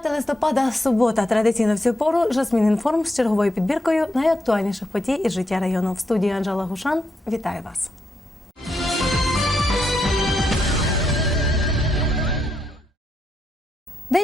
5 листопада, субота. Традиційно в цю пору Жасмін інформ з черговою підбіркою найактуальніших подій із життя району. В студії Анжела Гушан. Вітаю вас.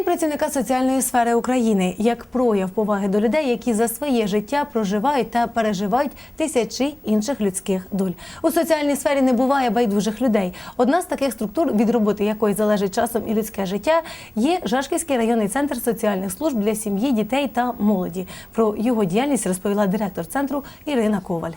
Працівника соціальної сфери України як прояв поваги до людей, які за своє життя проживають та переживають тисячі інших людських доль. У соціальній сфері не буває байдужих людей. Одна з таких структур, від роботи якої залежить часом і людське життя, є Жашківський районний центр соціальних служб для сім'ї, дітей та молоді. Про його діяльність розповіла директор центру Ірина Коваль.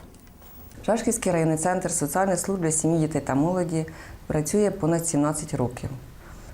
Шашківський районний центр соціальної служби сім'ї, дітей та молоді працює понад 17 років.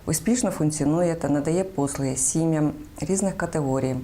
Успішно функціонує та надає послуги сім'ям різних категорій,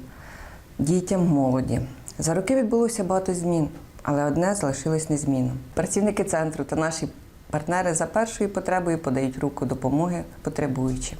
дітям, молоді. За роки відбулося багато змін, але одне залишилось незмінним. Працівники центру та наші партнери за першою потребою подають руку допомоги потребуючим.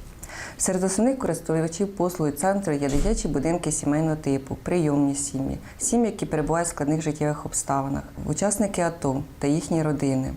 Серед основних користувачів послуги центру є дитячі будинки сімейного типу, прийомні сім'ї, сім'ї, які перебувають в складних життєвих обставинах, учасники АТО та їхні родини,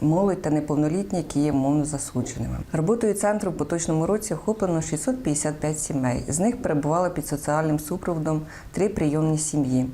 молодь та неповнолітні, які є мовно засудженими. Роботою центру в поточному році охоплено 655 сімей. З них перебували під соціальним супроводом три прийомні сім'ї.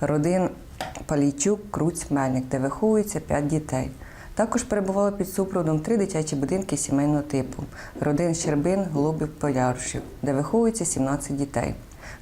Родин Палійчук, Круць, Мельник, де виховується 5 дітей. Також перебували під супроводом три дитячі будинки сімейного типу родин Щербин, Голубів, Поляршів, де виховується 17 дітей.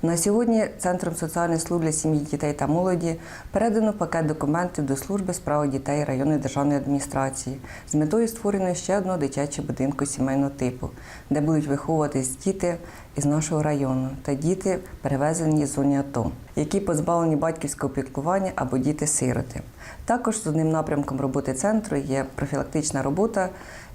На сьогодні Центром соціальної служби для сім'ї, дітей та молоді передано пакет документів до служби справи дітей районної державної адміністрації з метою створення ще одного дитячого будинку сімейного типу, де будуть виховуватись діти із нашого району та діти, перевезені з зоні АТО, які позбавлені батьківського піклування або діти-сироти. Також з одним напрямком роботи центру є профілактична робота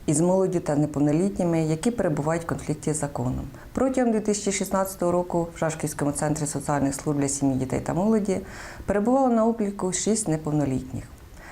із молоддю та неповнолітніми, які перебувають в конфлікті з законом. Протягом 2016 року в Шашківському центрі соціальних служб для сім'ї, дітей та молоді перебувало на обліку 6 неповнолітніх.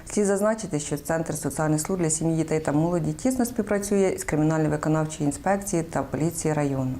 Слід зазначити, що Центр соціальних служб для сім'ї, дітей та молоді тісно співпрацює з кримінально-виконавчою інспекцією та поліцією району.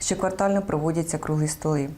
Щоквартально проводяться круглі столи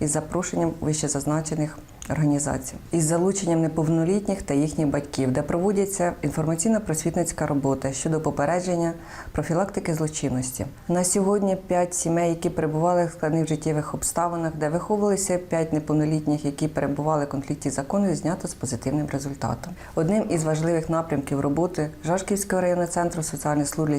із запрошенням вищезазначених організацій, із залученням неповнолітніх та їхніх батьків, де проводиться інформаційно-просвітницька робота щодо попередження профілактики злочинності. На сьогодні п'ять сімей, які перебували в складних життєвих обставинах, де виховувалися п'ять неповнолітніх, які перебували в конфлікті закону, знято з позитивним результатом. Одним із важливих напрямків роботи Жашківського районного центру соціальних служб для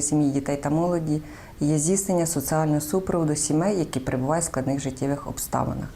сім'ї, дітей та молоді є здійснення соціального супроводу сімей, які перебувають в складних життєвих обставинах.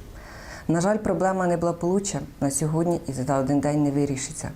На жаль, проблема неблагополуччя на сьогодні і за один день не вирішиться.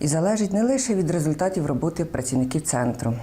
І залежить не лише від результатів роботи працівників центру.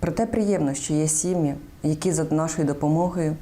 Проте приємно, що є сім'ї, які за нашою допомогою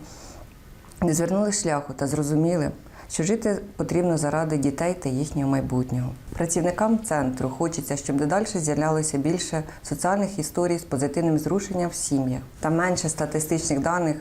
не звернули шляху та зрозуміли, що жити потрібно заради дітей та їхнього майбутнього. Працівникам центру хочеться, щоб дедалі з'являлося більше соціальних історій з позитивним зрушенням в сім'ях та менше статистичних даних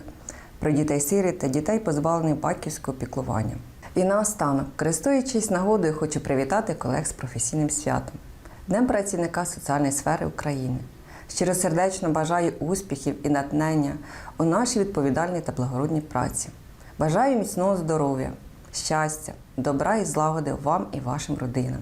про дітей сиріт та дітей, позбавлених батьківського піклування. І наостанок, користуючись нагодою, хочу привітати колег з професійним святом Днем працівника соціальної сфери України. Щиросердечно бажаю успіхів і натхнення у нашій відповідальній та благородній праці. Бажаю міцного здоров'я, щастя, добра і злагоди вам і вашим родинам.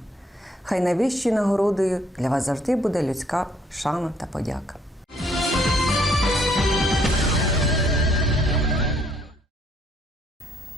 Хай найвищою нагородою для вас завжди буде людська шана та подяка.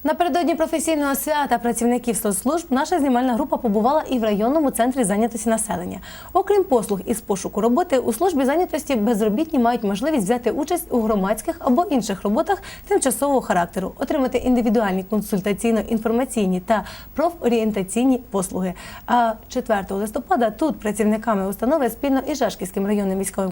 Напередодні професійного свята працівників соцслужб наша знімальна група побувала і в районному центрі зайнятості населення. Окрім послуг із пошуку роботи, у службі зайнятості безробітні мають можливість взяти участь у громадських або інших роботах тимчасового характеру, отримати індивідуальні консультаційно-інформаційні та профорієнтаційні послуги. А 4 листопада тут працівниками установи спільно із Жашківським районним військовим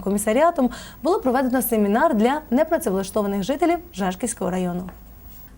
комісаріатом було проведено семінар для непрацевлаштованих жителів Жашківського району.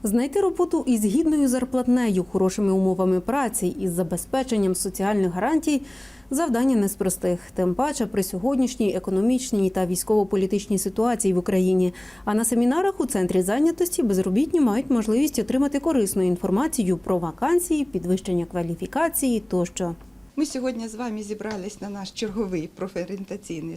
Знайти роботу із гідною зарплатнею, хорошими умовами праці із забезпеченням соціальних гарантій завдання не з простих, тим паче при сьогоднішній економічній та військово-політичній ситуації в Україні. А на семінарах у центрі зайнятості безробітні мають можливість отримати корисну інформацію про вакансії, підвищення кваліфікації тощо. Ми сьогодні з вами зібрались на наш черговий профорієнтаційний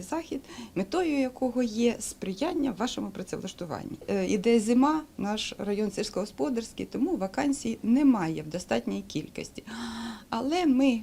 захід, метою якого є сприяння вашому працевлаштуванні. Е, Іде зима, наш район сільськогосподарський, тому вакансій немає в достатній кількості. Але ми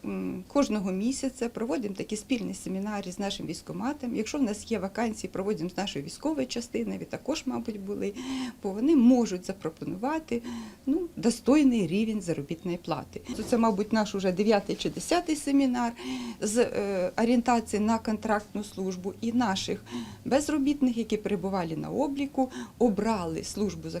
кожного місяця проводимо такі спільні семінари з нашим військоматом. Якщо в нас є вакансії, проводимо з нашої військової частини, ви також, мабуть, були, бо вони можуть запропонувати ну, достойний рівень заробітної плати. Це, мабуть, наш уже 9 чи 10 семінар з е, орієнтації на контрактну службу і наших безробітних, які перебували на обліку, обрали службу за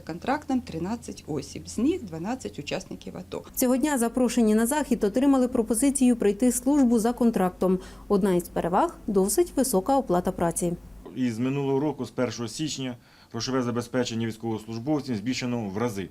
контрактом 13 осіб, з них 12 учасників АТО. Цього дня запрошені на захід отримали пропозицію пройти службу за контрактом. Одна із переваг досить висока оплата праці. І з минулого року, з 1 січня, грошове забезпечення військовослужбовців збільшено в рази.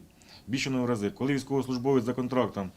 Збільшено в рази. Коли військовослужбовець за контрактом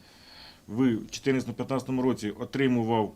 в 2014-2015 році отримував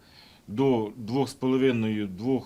до 2,5-2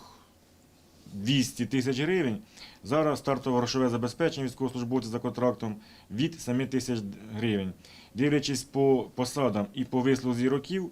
200 тисяч гривень, зараз стартове грошове забезпечення військовослужбовців за контрактом від 7 тисяч гривень. Дивлячись по посадам і по вислузі років,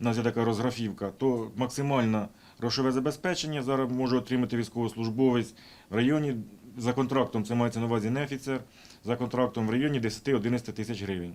у нас є така розграфівка, то максимальне грошове забезпечення зараз може отримати військовослужбовець в районі за контрактом, це мається на увазі не офіцер, за контрактом в районі 10-11 тисяч гривень.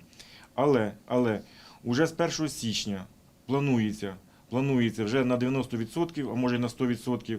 Але, але уже з 1 січня планується, планується вже на 90%, а може й на 100%,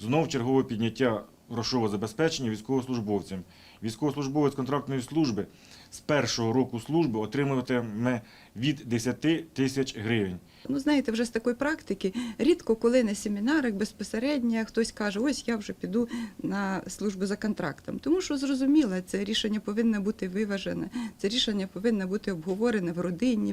знов чергове підняття грошового забезпечення військовослужбовцям. Військовослужбовець контрактної служби з першого року служби отримуватиме від 10 тисяч гривень. Ну, знаєте, вже з такої практики рідко коли на семінарах безпосередньо хтось каже, ось я вже піду на службу за контрактом. Тому що зрозуміло, це рішення повинно бути виважене, це рішення повинно бути обговорене в родині,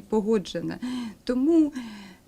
погоджене. Тому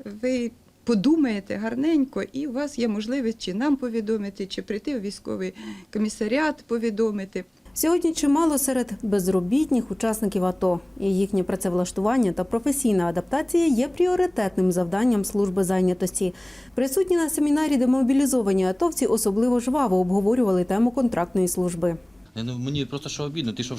ви подумаєте гарненько, і у вас є можливість чи нам повідомити, чи прийти у військовий комісаріат повідомити. Сьогодні чимало серед безробітних учасників АТО. І їхнє працевлаштування та професійна адаптація є пріоритетним завданням служби зайнятості. Присутні на семінарі демобілізовані атовці особливо жваво обговорювали тему контрактної служби. Не, Ну, мені просто що обідно, ти що в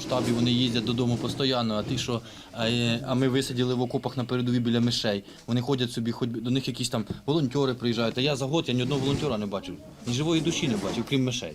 штабі вони їздять додому постійно, а ти що, е, а ми висиділи в окопах на передовій біля мишей. Вони ходять собі, хоч до них якісь там волонтери приїжджають. А я за год я ні одного волонтера не бачив, ні живої душі не бачив, крім мишей.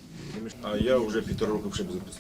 А я вже півтора року взагалі без.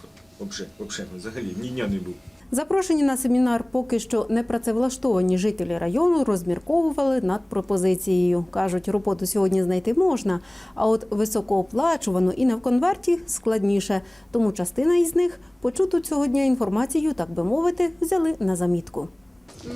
Взагалі, взагалі, взагалі, ні дня не був. Запрошені на семінар поки що не працевлаштовані жителі району розмірковували над пропозицією. Кажуть, роботу сьогодні знайти можна, а от високооплачувану і не в конверті складніше. Тому частина із них почуту цього дня інформацію, так би мовити, взяли на замітку.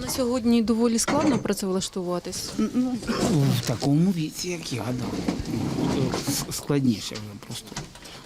На сьогодні доволі складно працевлаштуватись. Ну, в такому віці, як я, да. Ну, складніше вже просто.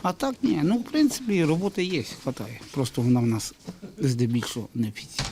А так ні, ну в принципі роботи є, хватає. Просто вона в нас здебільшого неофіційна.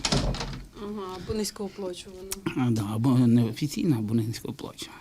Ага, або низькооплачувано. А, да, або неофіційна, або низькооплачувана.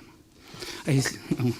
А якщо ну,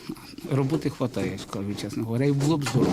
роботи хватає, я ж кажу, чесно говоря, і було б здорово.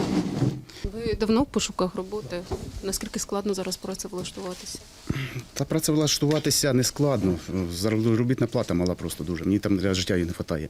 Ви давно в пошуках роботи? Наскільки складно зараз працевлаштуватися? Та працевлаштуватися не складно. Заробітна плата мала просто дуже. Мені там для життя її не вистачає.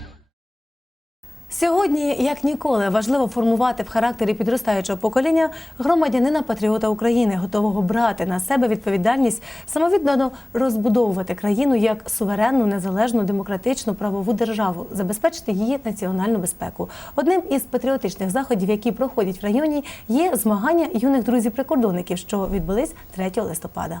Як ніколи, важливо формувати в характері підростаючого покоління громадянина патріота України, готового брати на себе відповідальність, самовіддано розбудовувати країну як суверенну, незалежну, демократичну правову державу, забезпечити її національну безпеку. Одним із патріотичних заходів, які проходять в районі, є змагання юних друзів-прикордонників, що відбулись 3 листопада.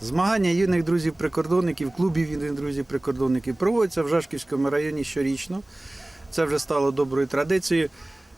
Змагання юних друзів-прикордонників, клубів юних друзів-прикордонників проводяться в Жашківському районі щорічно. Це вже стало доброю традицією.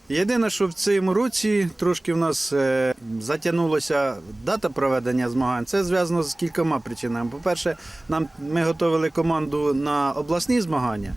Єдине, що в цьому році трошки в нас е, затягнулася дата проведення змагань. Це зв'язано з кількома причинами. По-перше, нам ми готували команду на обласні змагання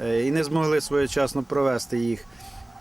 е, і не змогли своєчасно провести їх.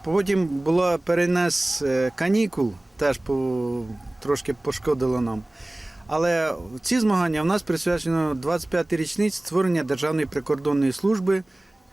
Потім була перенес е, канікул, теж по, трошки пошкодило нам. Але ці змагання в нас присвячено 25-й річниці створення Державної прикордонної служби,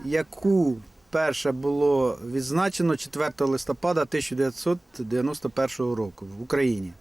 яку перше було відзначено 4 листопада 1991 року в Україні.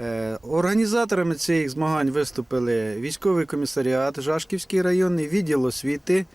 Е, Організаторами цих змагань виступили військовий комісаріат Жашківський районний, відділ освіти,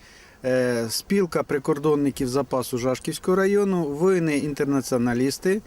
е, спілка прикордонників запасу Жашківського району, воїни-інтернаціоналісти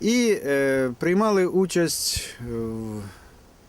і е, приймали участь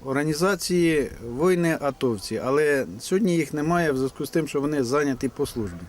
в організації воїни-атовці, але сьогодні їх немає в зв'язку з тим, що вони зайняті по службі.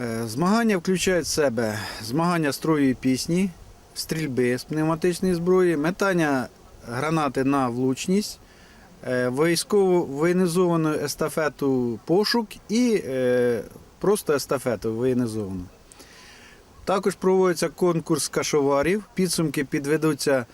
Е, Змагання включають в себе змагання строю і пісні, стрільби з пневматичної зброї, метання гранати на влучність, е, військову воєнізовану естафету пошук і е, просто естафету воєнізовану. Також проводиться конкурс кашоварів, підсумки підведуться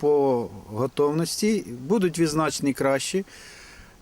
по готовності, будуть відзначені кращі.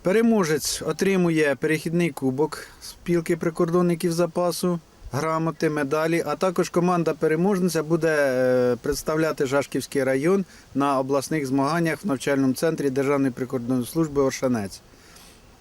Переможець отримує перехідний кубок спілки прикордонників запасу, грамоти, медалі, а також команда переможниця буде е, представляти Жашківський район на обласних змаганнях в навчальному центрі Державної прикордонної служби Оршанець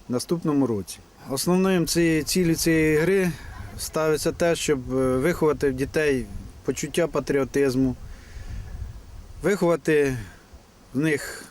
в наступному році. Основною цілі цієї гри ставиться те, щоб е, виховати в дітей почуття патріотизму, виховати в них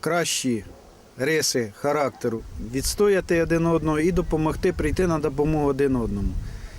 кращі риси характеру, відстояти один одного і допомогти прийти на допомогу один одному.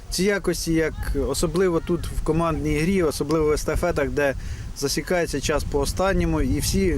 Ці якості, як особливо тут в командній грі, особливо в естафетах, де засікається час по останньому, і всі,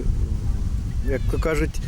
як кажуть,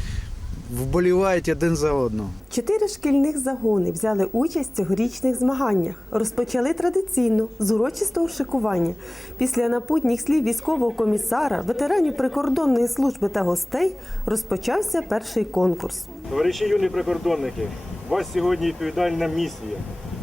вболівають один за одного. Чотири шкільних загони взяли участь в цьогорічних змаганнях. Розпочали традиційно з урочистого шикування. Після напутніх слів військового комісара, ветеранів прикордонної служби та гостей розпочався перший конкурс. Товариші юні прикордонники, у вас сьогодні відповідальна місія.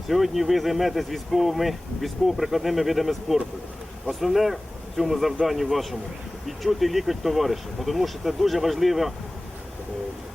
Сьогодні ви займетесь військовими, військово-прикладними видами спорту. Основне в цьому завданні вашому відчути лікоть товариша, тому що це дуже важлива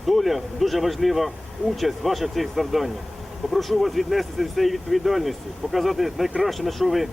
доля, дуже важлива участь ваша в цих завданнях. Попрошу вас віднестися до цієї відповідальності, показати найкраще, на що ви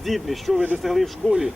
здібні, що ви досягли в школі,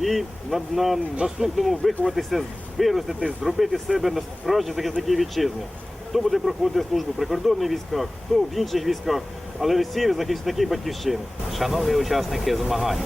і на, на наступному виховатися, виростити, зробити з себе на справжні захисники вітчизни. Хто буде проходити службу в прикордонних військах, хто в інших військах, але всі захисники батьківщини. Шановні учасники змагань,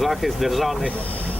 захист державних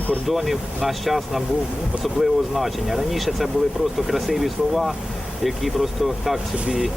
кордонів в наш час набув особливого значення. Раніше це були просто красиві слова, які просто так собі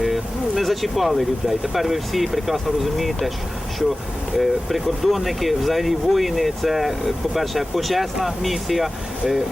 е, ну, не зачіпали людей. Тепер ви всі прекрасно розумієте, що е, прикордонники, взагалі воїни, це, по-перше, почесна місія. е,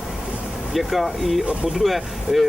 яка і по-друге,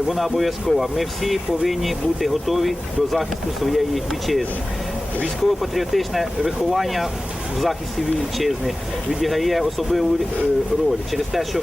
вона обов'язкова. Ми всі повинні бути готові до захисту своєї вітчизни. Військово-патріотичне виховання в захисті вітчизни відіграє особливу е, роль через те, що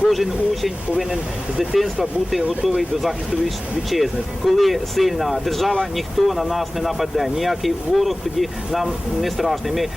кожен учень повинен з дитинства бути готовий до захисту вітчизни. Коли сильна держава, ніхто на нас не нападе. Ніякий ворог тоді нам не страшний. Ми е,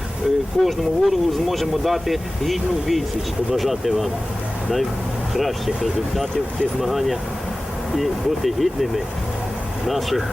кожному ворогу зможемо дати гідну відсіч. побажати вам найкращих результатів в цих змаганнях і бути гідними наших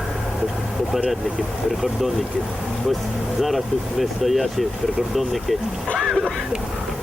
попередників, прикордонників. Ось зараз тут ми стоячі прикордонники,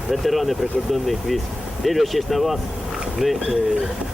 ветерани прикордонних військ. Дивлячись на вас, ми е,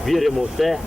віримо в те,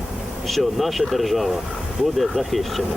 що наша держава буде захищена.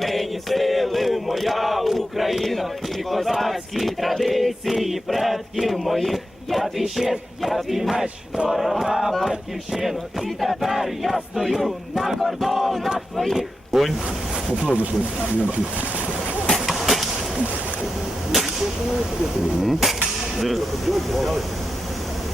мені сили моя Україна і козацькі традиції предків моїх. Я твій щит, я твій меч, дорога батьківщина. І тепер я стою на кордонах твоїх.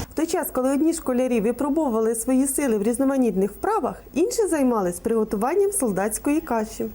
В той час, коли одні школярі випробовували свої сили в різноманітних вправах, інші займались приготуванням солдатської каші.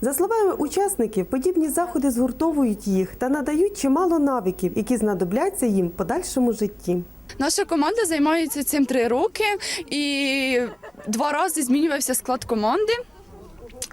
За словами учасників, подібні заходи згуртовують їх та надають чимало навиків, які знадобляться їм в подальшому житті. Наша команда займається цим три роки, і два рази змінювався склад команди.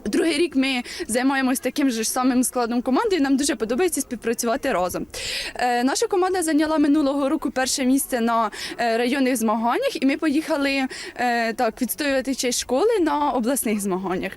Другий рік ми займаємось таким же самим складом команди, і нам дуже подобається співпрацювати разом. Е, наша команда зайняла минулого року перше місце на е, районних змаганнях, і ми поїхали е, так відстоювати честь школи на обласних змаганнях.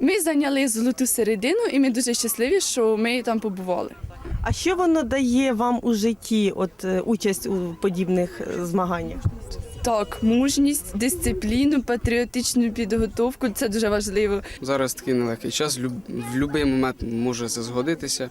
Ми зайняли золоту середину, і ми дуже щасливі, що ми там побували. А що воно дає вам у житті, от е, участь у подібних е, змаганнях? Так, мужність, дисципліну, патріотичну підготовку це дуже важливо. Зараз такий нелегкий час, люб- в будь-який момент може це згодитися.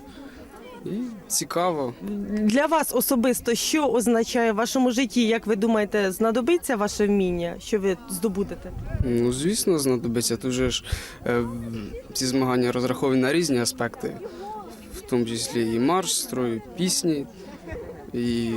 І цікаво. Для вас особисто що означає в вашому житті? Як ви думаєте, знадобиться ваше вміння, що ви здобудете? Ну, звісно, знадобиться. Тут же ж е, ці змагання розраховані на різні аспекти. в тому числі і марш, строю, пісні, і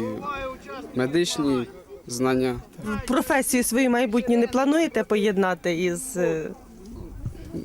медичні знання. Професію свою майбутню не плануєте поєднати із е,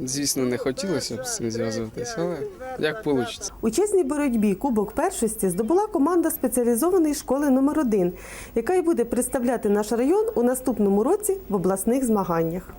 Звісно, не хотілося б з цим зв'язуватися, але як вийде. У чесній боротьбі Кубок першості здобула команда спеціалізованої школи номер 1 яка й буде представляти наш район у наступному році в обласних змаганнях.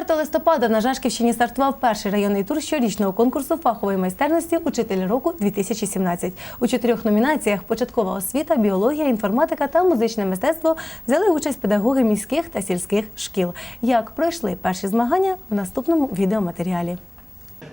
4 листопада на Жашківщині стартував перший районний тур щорічного конкурсу фахової майстерності Учитель року 2017 У чотирьох номінаціях початкова освіта, біологія, інформатика та музичне мистецтво взяли участь педагоги міських та сільських шкіл. Як пройшли перші змагання в наступному відеоматеріалі.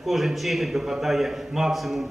Кожен вчитель докладає максимум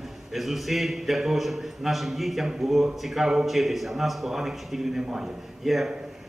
зусиль для того, щоб нашим дітям було цікаво вчитися. У нас поганих вчителів немає. Є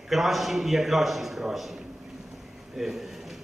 кращі і є кращі з кращих.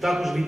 Також від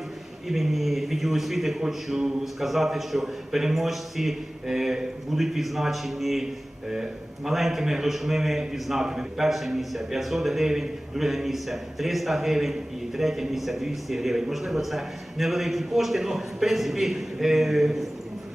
імені відділу освіти хочу сказати, що переможці е, будуть відзначені е, маленькими грошовими відзнаками. Перше місце 500 гривень, друге місце 300 гривень і третє місце 200 гривень. Можливо, це невеликі кошти, але в принципі е,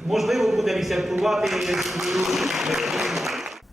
можливо буде відсвяткувати.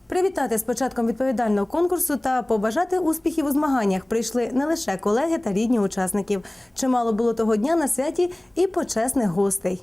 Привітати з початком відповідального конкурсу та побажати успіхів у змаганнях прийшли не лише колеги та рідні учасників. Чимало було того дня на святі і почесних гостей.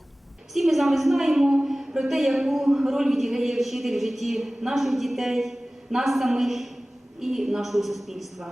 Всі ми з вами знаємо про те, яку роль відіграє вчитель в житті наших дітей, нас самих і нашого суспільства.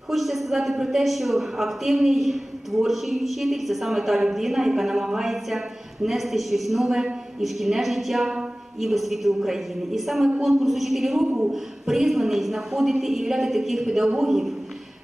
Хочеться сказати про те, що активний творчий вчитель це саме та людина, яка намагається внести щось нове і в шкільне життя, і в освіту України. І саме конкурс «Учителі року призваний знаходити і являти таких педагогів,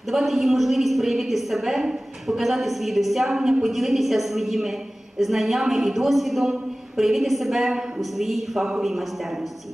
давати їм можливість проявити себе, показати свої досягнення, поділитися своїми знаннями і досвідом, проявити себе у своїй фаховій майстерності.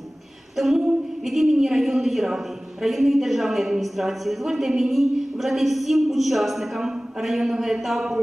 Тому від імені районної ради, районної державної адміністрації, дозвольте мені бажати всім учасникам районного етапу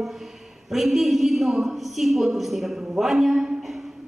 пройти гідно всі конкурсні випробування,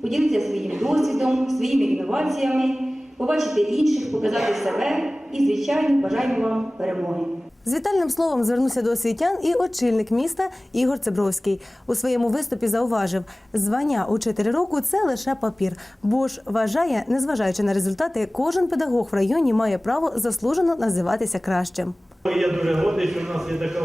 поділитися своїм досвідом, своїми інноваціями, побачити інших, показати себе і, звичайно, бажаємо вам перемоги. З вітальним словом звернувся до освітян і очільник міста Ігор Цебровський. У своєму виступі зауважив, звання учитель року це лише папір, бо ж вважає, незважаючи на результати, кожен педагог в районі має право заслужено називатися кращим. Я дуже гордий, що в нас є така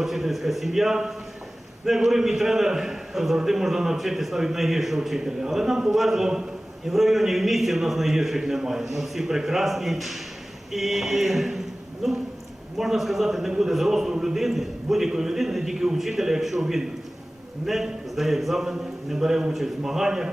вчительська сім'я. Ну, як говорив мій тренер, завжди можна навчитись навіть найгіршого вчителя. Але нам повезло і в районі, і в місті в нас найгірших немає. Ми всі прекрасні. І, ну, можна сказати, не буде зрослої людини, будь-якої людини, не тільки у вчителя, якщо він не здає екзамен, не бере участь в змаганнях,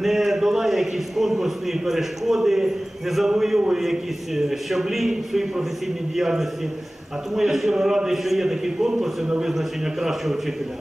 не долає якісь конкурсні перешкоди, не завоює якісь е, щаблі в своїй професійній діяльності. А тому я щиро радий, що є такі конкурси на визначення кращого вчителя.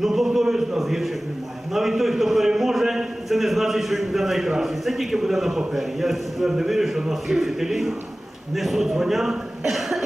Ну, повторюсь, нас гірших немає. Навіть той, хто переможе, це не значить, що він буде найкращий. Це тільки буде на папері. Я твердо вірю, що в нас вчителі несуть звання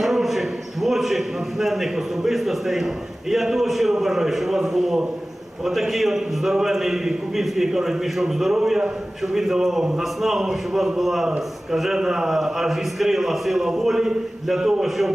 хороших, творчих, натхненних особистостей. І я того щиро бажаю, що у вас було отакий от здоровенний кубінський кажуть, мішок здоров'я, щоб він давав вам наснагу, щоб у вас була скажена аж іскрила сила волі для того, щоб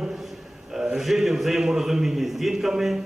е, жити в взаєморозумінні з дітками,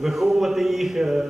виховувати їх, е,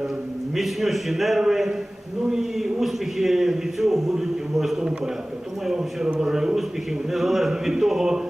міцнющі нерви. Ну і успіхи від цього будуть в обов'язковому порядку. Тому я вам щиро бажаю успіхів, незалежно від того,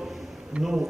ну,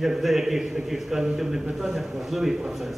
як в деяких таких скажімо, питаннях, важливий процес.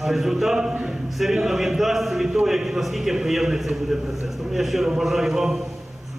А результат все рівно віддасться від того, як, наскільки приємний цей буде процес. Тому я щиро бажаю вам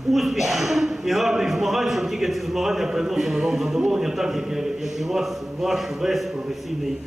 успіхів і гарних змагань, щоб тільки ці змагання приносили вам задоволення, так як, як і вас, ваш весь професійний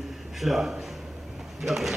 шлях. Дякую.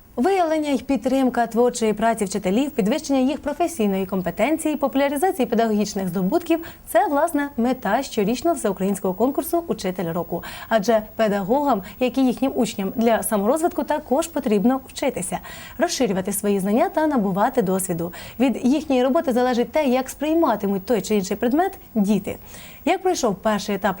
Виявлення й підтримка творчої праці вчителів, підвищення їх професійної компетенції, популяризації педагогічних здобутків це власне мета щорічного всеукраїнського конкурсу Учитель року. Адже педагогам, як і їхнім учням, для саморозвитку також потрібно вчитися, розширювати свої знання та набувати досвіду. Від їхньої роботи залежить те, як сприйматимуть той чи інший предмет діти. Як пройшов перший етап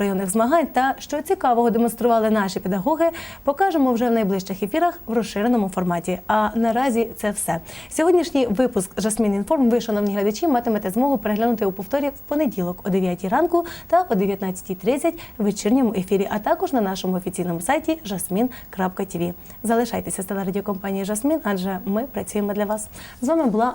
районних змагань та що цікавого демонстрували наші педагоги, покажемо вже в найближчих ефірах в розширеному форматі. Році. А наразі це все. Сьогоднішній випуск Жасмін Інформ ви, шановні глядачі, матимете змогу переглянути у повторі в понеділок о 9 ранку та о 19.30 в вечірньому ефірі, а також на нашому офіційному сайті jasmin.tv. Залишайтеся з телерадіокомпанії Жасмін, адже ми працюємо для вас. З вами була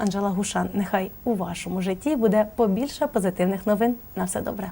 Анжела Гушан. Нехай у вашому житті буде побільше позитивних новин. На все добре.